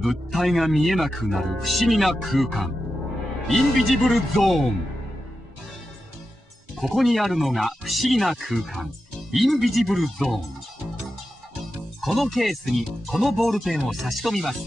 物体が見えなくなる不思議な空間。インビジブルゾーンここにあるのが不思議な空間。インビジブルゾーンこのケースにこのボールペンを差し込みます。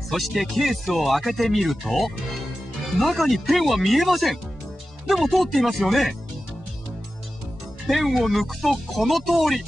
そしてケースを開けてみると中にペンは見えません。でも通っていますよね。ペンを抜くとこの通り。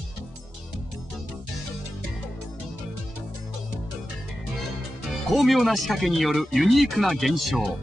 巧妙な仕掛けによるユニークな現象。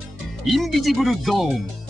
インビジブルゾーン。